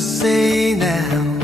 say now.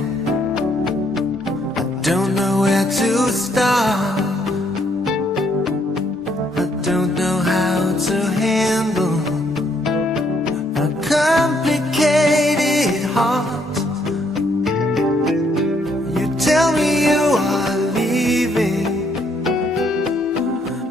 I don't know where to start. I don't know how to handle a complicated heart. You tell me you are leaving,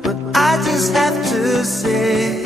but I just have to say.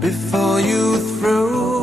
Before you throw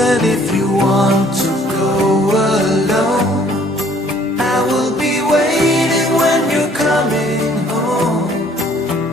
even if you want to go alone, I will be waiting when you're coming home.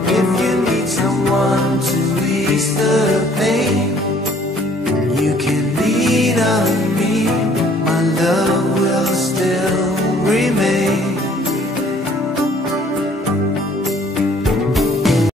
If you need someone to ease the